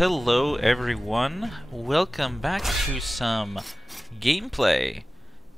hello everyone. Welcome back to some gameplay.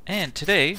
And today,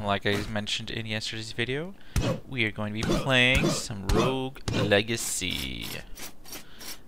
like I mentioned in yesterday's video, we are going to be playing some Rogue Legacy.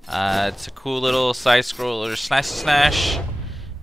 Uh, it's a cool little side-scroller slash slash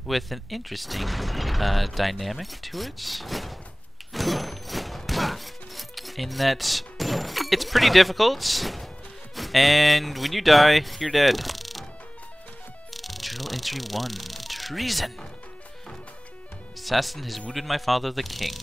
with an interesting uh, dynamic to it. In that it's pretty difficult, and when you die, you're dead. Journal entry 1. Treason! Assassin has wounded my father, the king.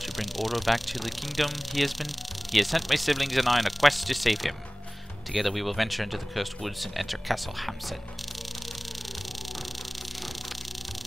To bring order back to the kingdom, he has been he has sent my siblings and I on a quest to save him. Together we will venture into the cursed woods and enter Castle Hamson.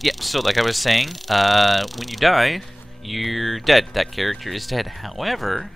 Yep, so like I was saying, uh, when you die, you're dead. That character is dead. However,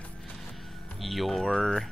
your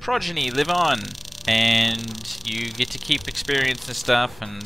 progeny live on, and you get to keep experience and stuff, and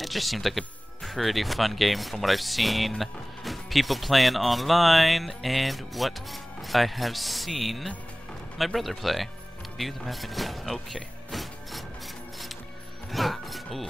it just seemed like a pretty fun game from what I've seen people playing online, and what I have seen my brother play. View the map anytime. Okay. Ooh.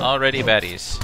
Already baddies.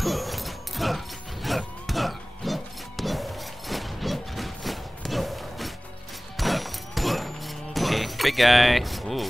Big guy. Ooh.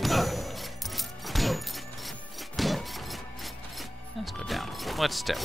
Let's go down. What's that?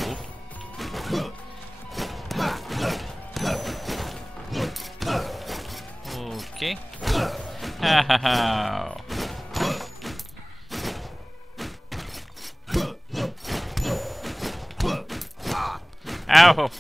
Ooh. Okay. Ha. Ow!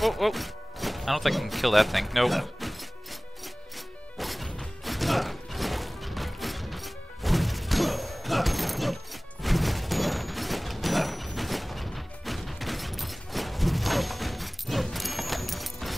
Whoa, whoa, whoa! I don't think I can kill that thing. Nope.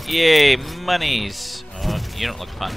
Yay, monies! Oh, you don't look fun.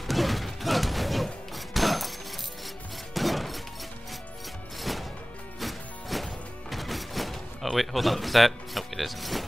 Oh wait, hold on. Is that? Nope, it isn't.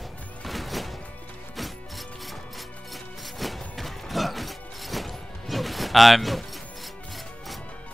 Um,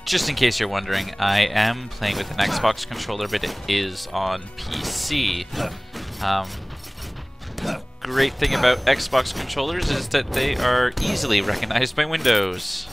just in case you're wondering, I am playing with an Xbox controller, but it is on PC. Um, great thing about Xbox controllers is that they are easily recognized by Windows.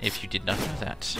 If you did not know that.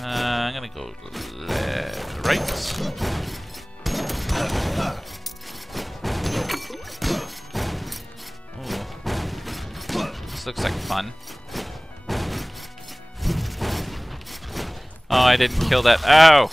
Uh, I'm gonna go left, right. Looks like fun. Oh, I didn't kill that. Oh!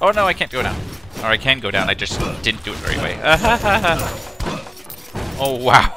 Oh no, I can't go down. Or I can go down, I just didn't do it very way. oh wow.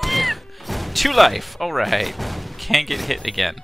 Two life! Alright. Can't get hit again.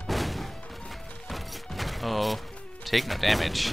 Oh. Take no damage.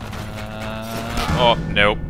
Uh, oh, nope.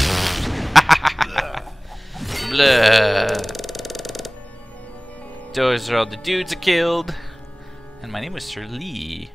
Blah. Those are all the dudes I killed. And my name was Sir Lee.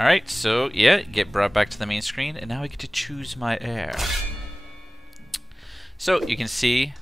Alright, so, yeah, get brought back to the main screen, and now I get to choose my heir. So, you can see,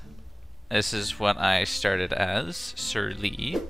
this is what I started as, Sir Lee.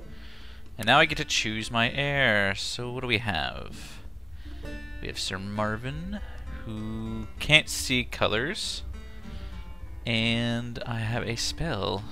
And now I get to choose my heir. So, what do we have? We have Sir Marvin, who can't see colors. And I have a spell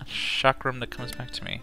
A chakram that comes back to me.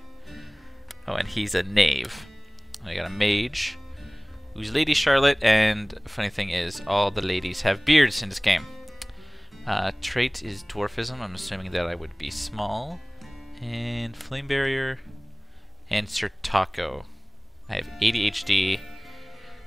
Oh, and he's a knave. I got a mage, who's Lady Charlotte, and funny thing is, all the ladies have beards in this game. Uh, trait is dwarfism. I'm assuming that I would be small. And flame barrier, and Sir Taco. I have ADHD.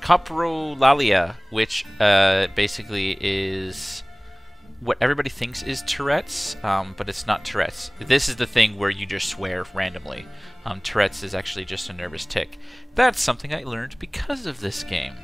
Coprolalia, which uh, basically is what everybody thinks is Tourette's, um, but it's not Tourette's. This is the thing where you just swear randomly. Um, Tourette's is actually just a nervous tick. That's something I learned because of this game.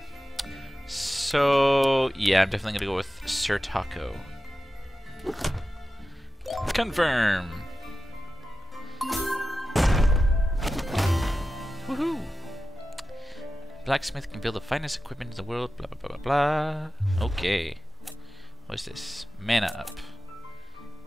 So, yeah, I'm definitely going to go with Sir Taco. Confirm. Woohoo! Blacksmith can build the finest equipment in the world. Blah blah blah blah blah. Okay. What's this? Mana up.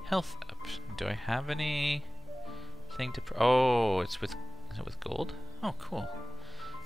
Health up. Do I have any thing to? oh, it's with. Is it with gold? Oh, cool.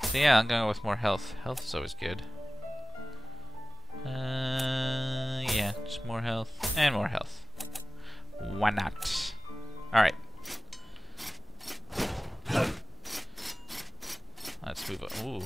So yeah, I'm going with more health. Health is always good. Uh, yeah, just more health and more health. Why not? All right. Let's move on. Ooh.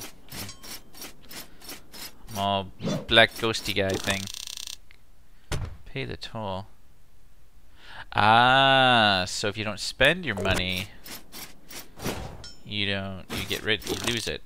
Small black ghosty guy thing. Pay the toll. Ah, so if you don't spend your money, you don't, you get rid, you lose it.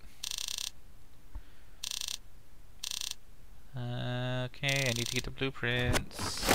Uh, okay, I need to get the blueprints.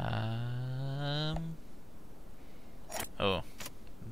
Um. Oh,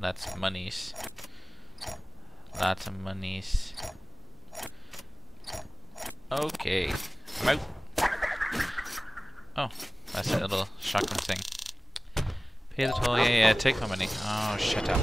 that's monies. Lots of monies. Okay. Out. Oh, that's a little shotgun thing. Pay the toll. Yeah, yeah, take my money. Oh, shut up.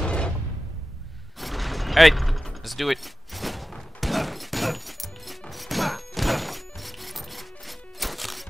Alright, let's do it.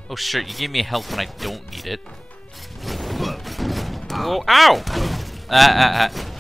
Oh, sure, you gave me health when I don't need it. Oh, ow! Ah, ah, ah.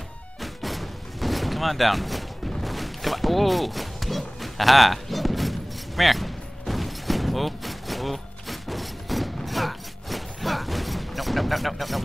Come on down. Come on. Oh! Haha. Come here. Oh, oh. No, no, no, no, no, no.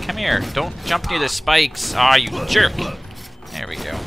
Come here. Don't jump near the spikes. Ah, you jerk. There we go.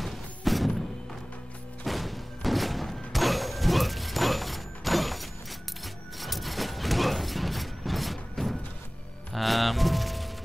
Um,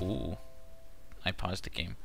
ooh. I paused the game.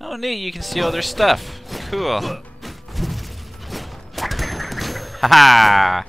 Oh, neat, you can see all their stuff. Cool. Haha!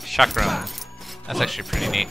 Chakram. That's actually pretty neat.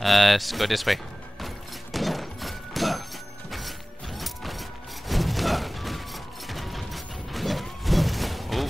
Uh, let's go this way. Ooh.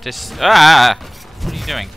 This- ah! What are you doing?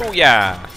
Oh yeah!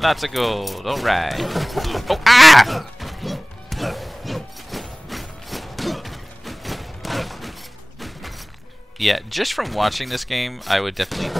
Lots of gold. Alright. Oh, ah! Yeah, just from watching this game, I would definitely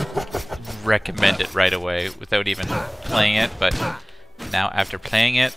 recommend it right away without even playing it, but now after playing it,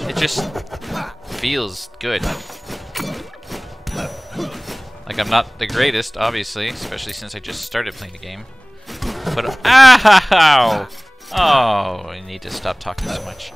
it just feels good. Like, I'm not the greatest, obviously, especially since I just started playing the game. But, ow! Oh, I need to stop talking so much.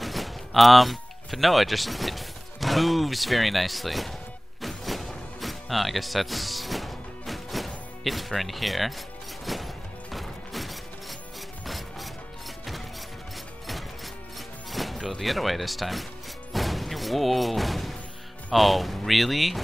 Um, but no, it just, it moves very nicely. Oh, I guess that's it for in here. Go the other way this time. Whoa. Oh, really?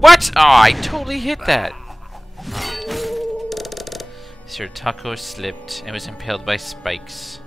What? Oh, I totally hit that. Sir Taco slipped and was impaled by spikes.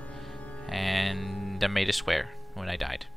And I made a swear when I died.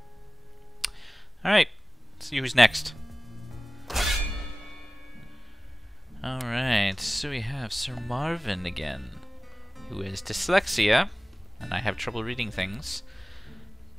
Alright, see who's next. Alright, so we have Sir Marvin again, who has dyslexia, and I have trouble reading things,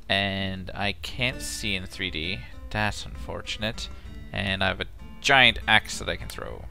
and I can't see in 3D. That's unfortunate. And I have a giant axe that I can throw.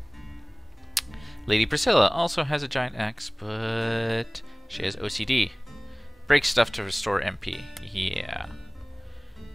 Lady Priscilla also has a giant axe, but she has OCD. Break stuff to restore MP. Yeah.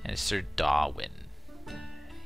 And Sir Darwin.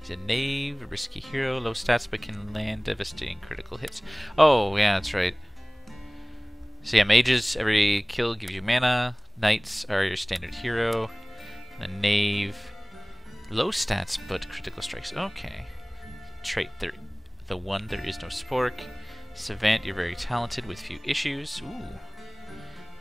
He's a knave, a risky hero, low stats, but can land devastating critical hits. Oh, yeah, that's right. So yeah, mages, every kill gives you mana. Knights are your standard hero. The knave, low stats, but critical strikes. Okay. Trait, there, the one, there is no spork. Savant, you're very talented with few issues. Ooh.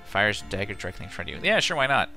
Fires dagger directly in front of you. Yeah, sure, why not?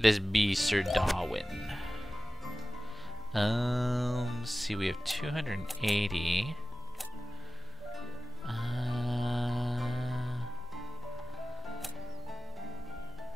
Let's be Sir Darwin. Um, let's see, we have 280. Uh,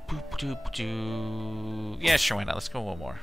boop, doop, doo. Yeah, sure, why not? Let's go one more.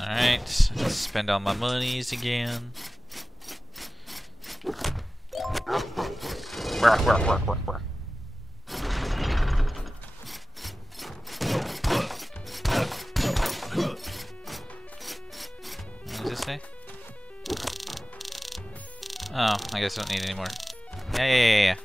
Alright, spend all my monies again. Oh, I guess I don't need any more. Yeah, yeah, yeah, yeah.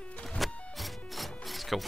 Let's go.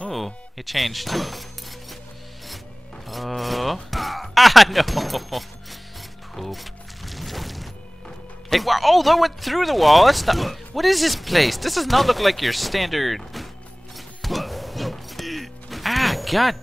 Oh, it changed. Oh. Ah, no! Poop. Hey, wow, oh, that went through the wall. That's not. What is this place? This does not look like your standard. Ah, god.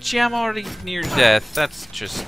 Gee, I'm already near death. That's just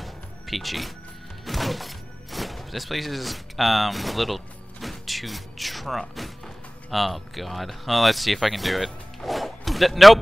peachy. This place is um a little too tr. Oh god. Well, let's see if I can do it. Nope.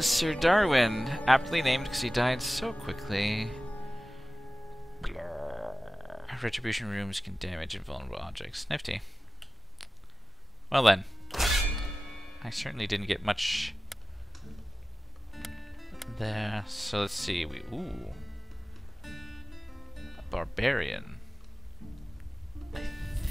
Sir Darwin, aptly named because he died so quickly. Retribution rooms can damage invulnerable objects. Nifty. Well then. I certainly didn't get much there. So let's see. We ooh. A barbarian. I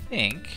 think.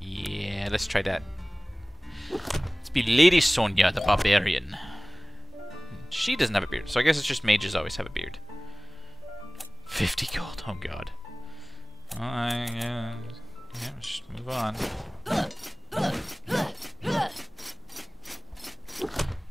Yeah, let's try that. Let's be Lady Sonia the barbarian. She doesn't have a beard, so I guess it's just mages always have a beard. 50 gold, oh god. I, uh, yeah, just move on.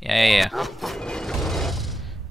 Yeah, yeah, yeah.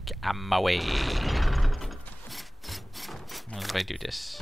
Get out my way. What if I do this?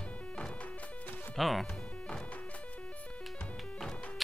Oh.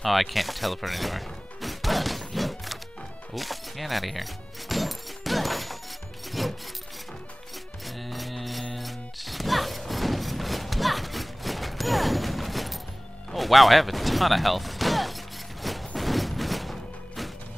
Oh, I can't teleport anywhere. Oh, get out of here. And... Oh, wow, I have a ton of health.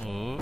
Ooh.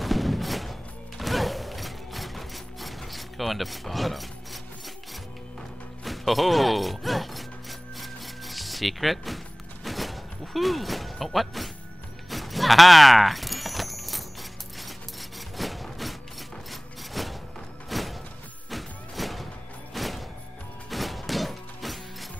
Let's go into bottom. Ho ho! Secret? Woohoo! Oh, what? Haha!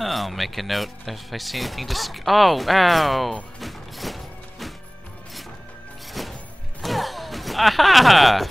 I'll make a note if I see anything just. Oh, ow! Aha!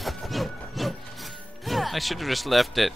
I should have just left it.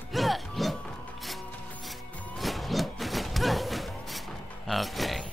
Okay.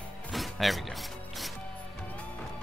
There we go.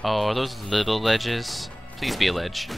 Oh, are those little ledges? Please be a ledge.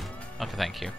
Okay, thank you.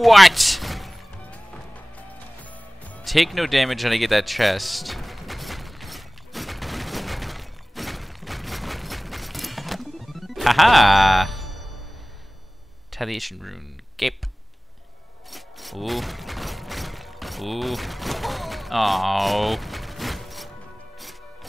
What? Take no damage when I get that chest. Haha! Retaliation rune. Gape. Ooh. Ooh. Oh.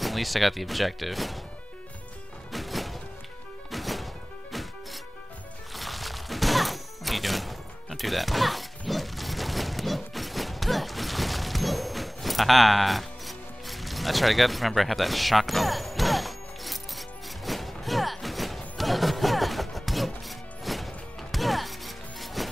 At least I got the objective. Haha. That's right, I gotta remember I have that chakra.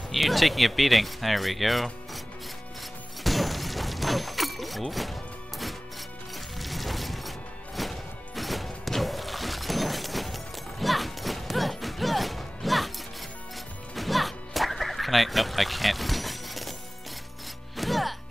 You're taking a beating. There we go. Ooh. Can I? Nope, I can't.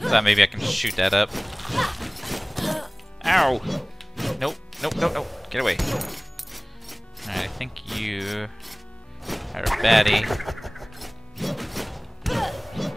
Thought maybe I can shoot that up. Ow! Nope, nope, nope, nope. Get away. Alright, I think you are a baddie.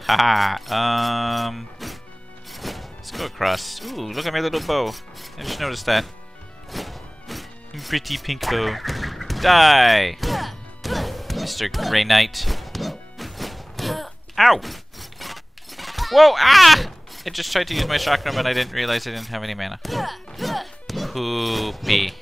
Haha. um. Let's go across. Ooh, look at my little bow. I just noticed that. Pretty pink bow. Die! Mr. Grey Knight. Ow! Whoa! Ah! It just tried to use my chakram, but I didn't realize I didn't have any mana. Poopy.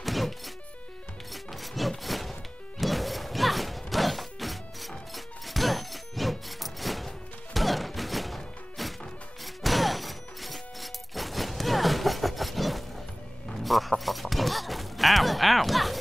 ow, ow!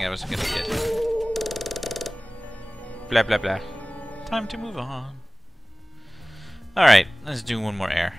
Hoping I was gonna get. Blah blah blah. Time to move on. Alright, let's do one more heir.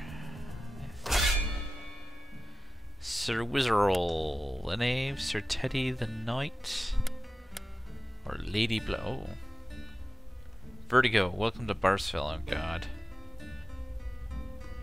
Sir Wizerl, the knave, Sir Teddy the Knight, or Lady Blow. Vertigo, welcome to Barsville, oh god.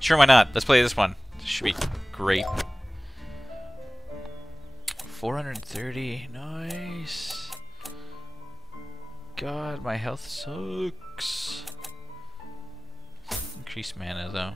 Sure, why not? Let's play this one. Should be great. 430, nice. God, my health sucks. Increase mana though.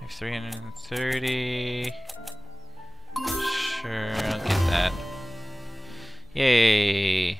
I have 330. Sure, I'll get that. Yay!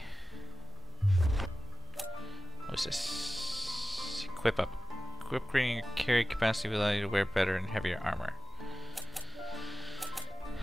What's this? Equip up. Equip your carry capacity will allow you to wear better and heavier armor.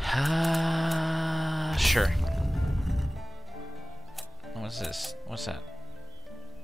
Ah, sure. What's this? What's that?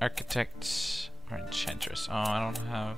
Architect or Enchantress? Oh, I don't have...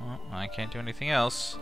Well, I can't do anything else.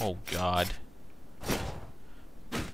Oh god.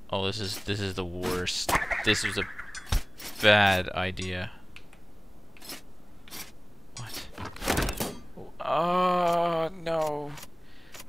Oh, this is this is the worst. This was a bad idea. What? Oh no.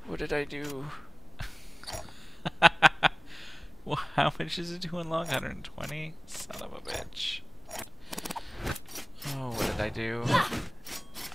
What did I do? Well, how much is it to unlock? 120? Son of a bitch. Oh, what did I do?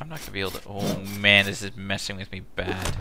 I'm not gonna be able to. Oh man, this is messing with me bad.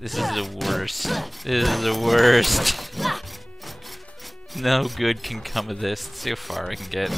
This is the worst. This is the worst. No good can come of this. Let's see how far I can get.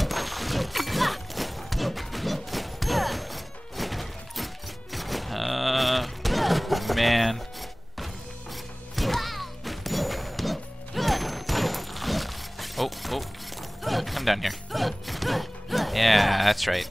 That's right.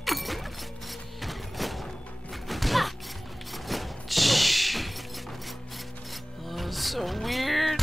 Oh, so weird.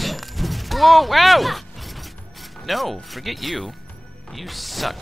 Whoa, wow! No, forget you. You suck.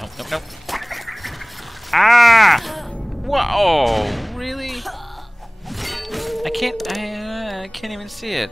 Nope, nope, nope. Ah! Whoa! Really? I can't. I, uh, I can't even see it.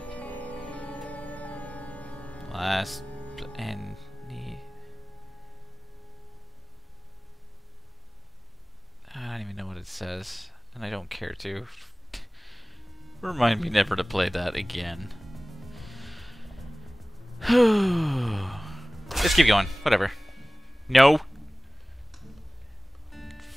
To. Remind me never to play that again. Let's keep going. Whatever. No.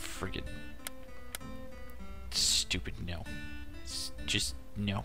Friggin' stupid no. Just no.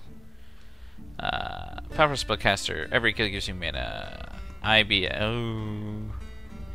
Uh, powerful spellcaster. Every kill gives you mana. IB. Oh.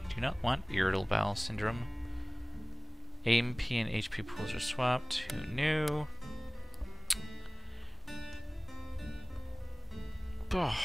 I do not want irritable bowel syndrome. AMP and HP pools are swapped. Who knew? Oh.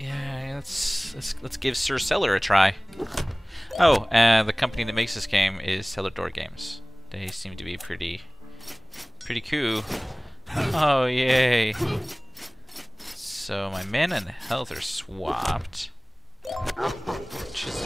Yeah, let's let's let's give Sir Seller a try. Oh, uh, the company that makes this game is Cellar Door Games. They seem to be pretty pretty cool. Oh yay! So my mana and health are swapped, which is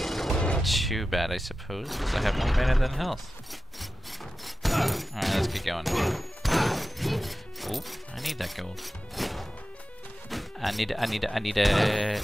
too bad, I suppose, because I have more mana than health. All right, let's get going. Oop, I need that gold. I need, I need, I need it.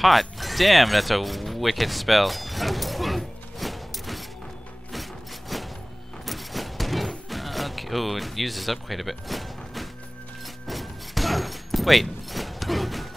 Hot damn, that's a wicked spell. Uses up quite a bit. Wait.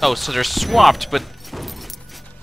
Oh, so they're swapped, but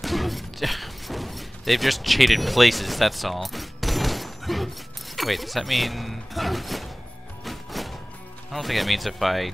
They've just cheated places, that's all. Wait, does that mean... I don't think that means if I...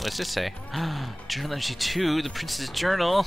What's this say? Journal entry 2, the Prince's Journal.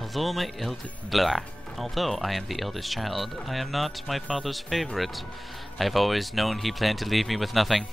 Although my eldest... Blah. Although I am the eldest child, I am not my father's favorite. I have always known he planned to leave me with nothing.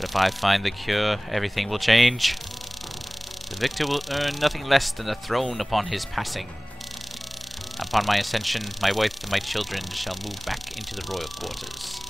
But if I find the cure, everything will change. The victor will earn nothing less than a throne upon his passing. Upon my ascension, my wife and my children shall move back into the royal quarters.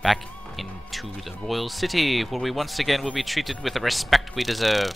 Back into the royal city, where we once again will be treated with the respect we deserve.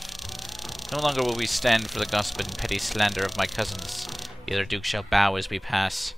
No longer will we stand for the gossip and petty slander of my cousins. The other duke shall bow as we pass.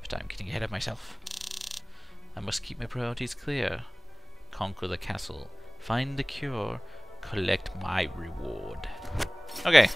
But I'm getting ahead of myself. I must keep my priorities clear. Conquer the castle, find the cure, collect my reward. Okay.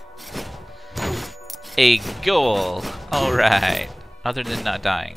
A goal. Alright. Other than not dying.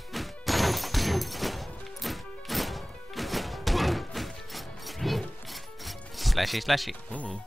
Slashy, slashy. Ooh.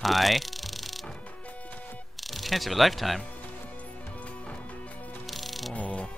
Hi. Chance of a lifetime. Oh.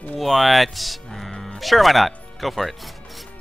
What? Mm, sure, why not? Go for it.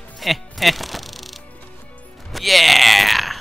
yeah!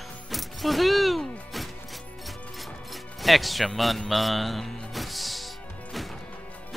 Woohoo! Extra mun muns.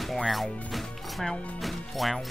Wow. Wow. Wow.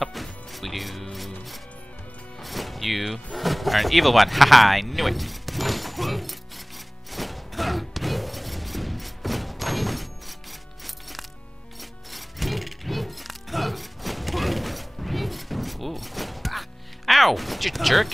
Up we do. You are an evil one. Haha, I knew it. You jerk!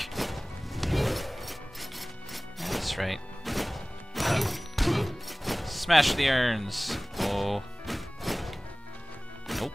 That's right. Smash the urns! Oh. Nope.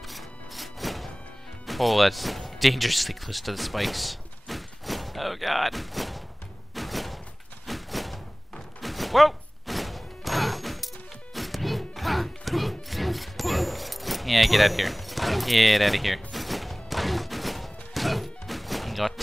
Oh, that's dangerously close to the spikes. Oh god. Whoa! Yeah, get out of here. Get out of here.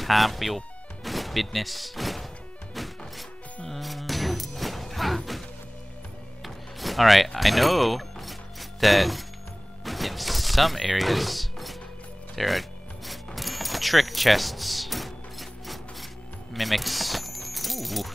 Time for your business. Uh... Alright, I know that in some areas there are trick chests. Mimics. Ooh.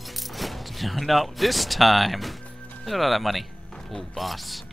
No, no, this time. Look at all that money. Ooh, boss.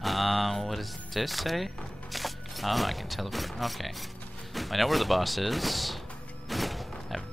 Uh, what does this say? Oh, I can teleport. Okay. I know where the boss is.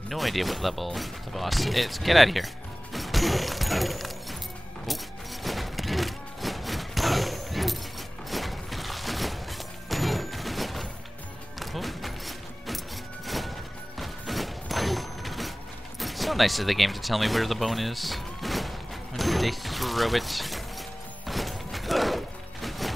No idea what level the boss is. Get out of here. So nice of the game to tell me where the bone is when they throw it.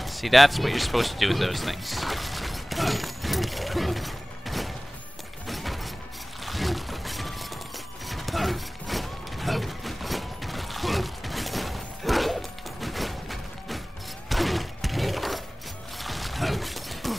See, that's what you're supposed to do with those things.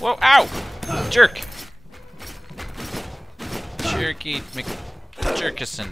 Whoa, ow! Jerk! Jerky McJerkison.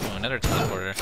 Oh, another teleporter.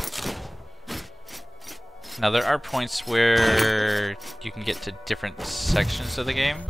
Now there are points where you can get to different sections of the game.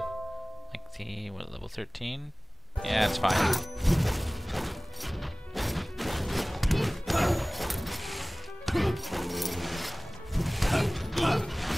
Like the, what, level 13? Yeah, it's fine.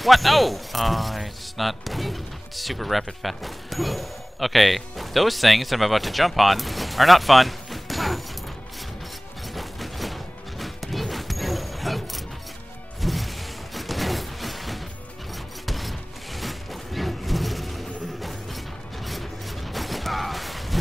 What? No! Oh, it's not super rapid fast. Okay, those things that I'm about to jump on are not fun.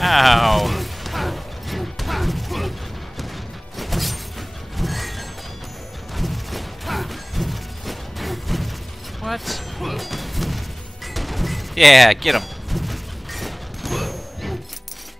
Ow. What? Yeah, get him.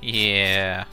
Yeah.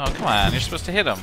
Oh, come on, you're supposed to hit him.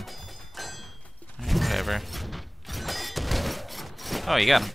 Oh, you got him.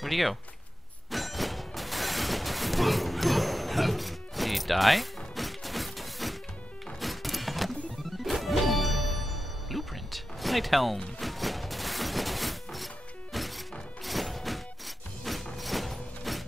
Where'd he go? Did he die? Blueprint. Knight helm.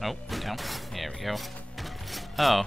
Oh, down. There we go. Oh,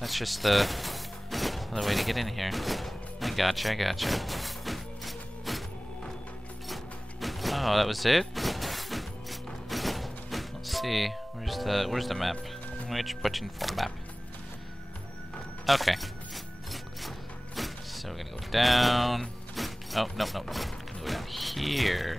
that's just the other way to get in here. I gotcha, I gotcha. Oh, that was it? See. Where's the where's the map? Which button for map? Okay. So we're gonna go down. Oh, no, no, no. Go down here.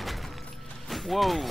Whoa!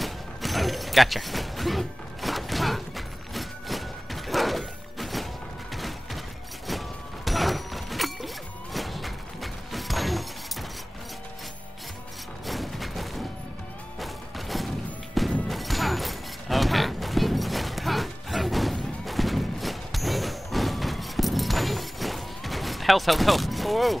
Health, health, health. Whoa.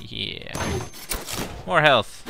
Yeah. More health.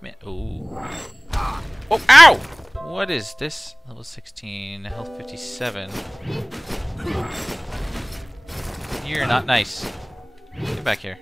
Man, ooh. Oh, ow! What is this? Level 16, health 57. You're not nice. Get back here.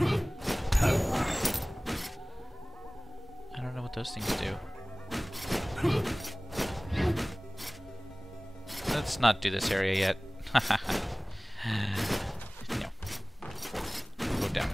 I don't know what those things do. Let's not do this area yet. no. Go down.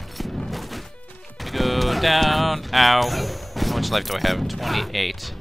Go down. Ow. How much life do I have? 28.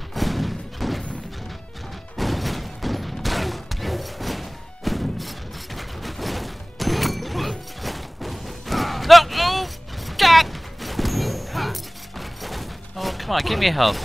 On, give me health.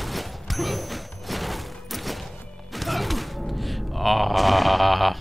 Ah.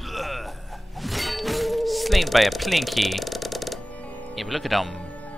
Slain by a plinky. Yeah, but look at them.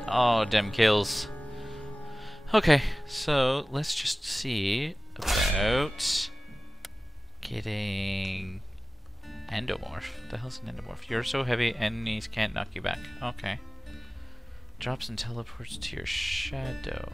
Oh, them kills. Okay, so let's just see about getting endomorph. The hell's an endomorph? You're so heavy, enemies can't knock you back. Okay. Drops and teleports to your shadow.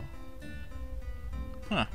Huh.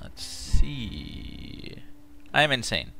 Let's see. I am insane.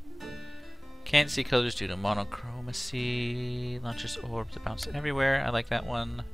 Can't see colors due to monochromacy. Launches orbs that bounce everywhere. I like that one.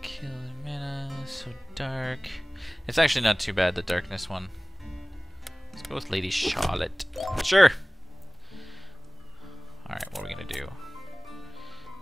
Kill mana. So dark. It's actually not too bad, the darkness one. Let's go with Lady Charlotte. Sure. Alright, what are we gonna do?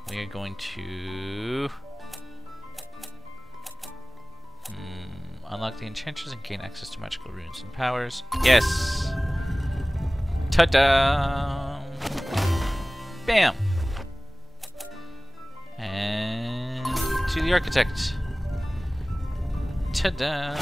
We are going to... Hmm, unlock the enchanters and gain access to magical runes and powers. Yes! Ta-da! Bam! And to the architect. Ta-da!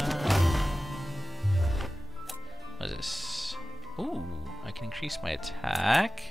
What is this? Ooh, I can increase my attack.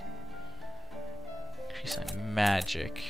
Increase my magic.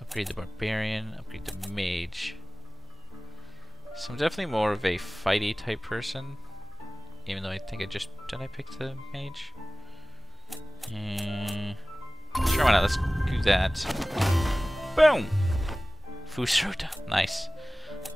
Upgrade the barbarian. Upgrade the mage. So I'm definitely more of a fighty type person. Even though I think I just did I pick the mage? Mm, sure, why not? Let's do that. Boom. Fusrota, nice.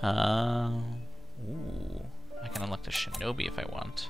Um, ooh, I can unlock the shinobi if I want.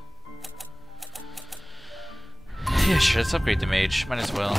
Yeah, sure. Let's upgrade the mage. Might as well.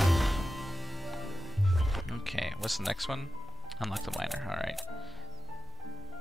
Okay, what's the next one? Unlock the miner. All right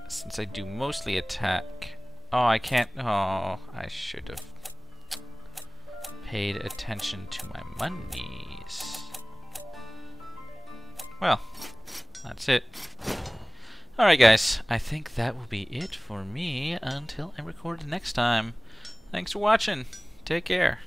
since I do mostly attack... Oh, I can't... Oh, I should have paid attention to my monies. Well, that's it. Alright guys, I think that will be it for me until I record next time. Thanks for watching. Take care.